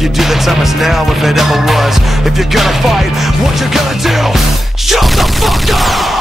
if you do, the time is now if it ever was If you're gonna fight, what you gonna do? Shut the fuck up!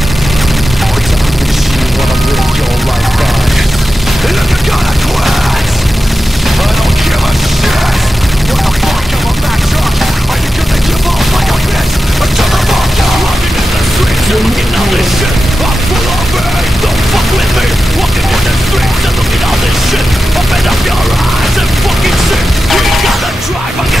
Look at all this shit. I'm full of Don't fuck with me Walking the all this shit Open up your eyes and fucking see We gotta drive again.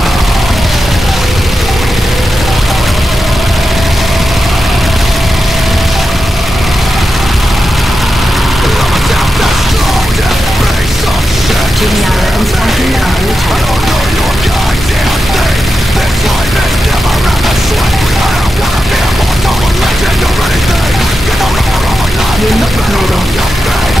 You're not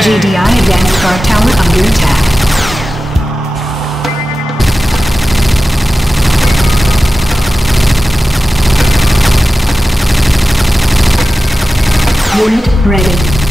GDI Advanced Guard Tower under attack. Unit ready.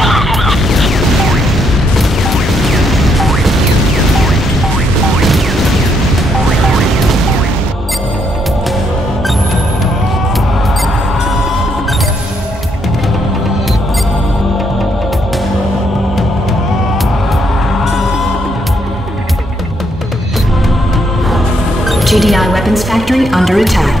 GDI Weapons Factory under attack.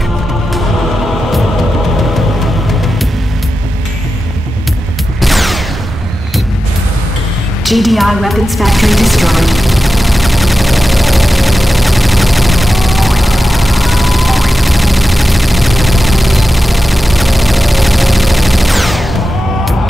GDI Weapons Factory destroyed.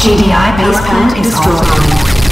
GDI base plant is destroyed.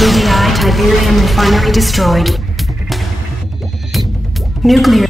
GDI Tiberium refinery destroyed. Nuclear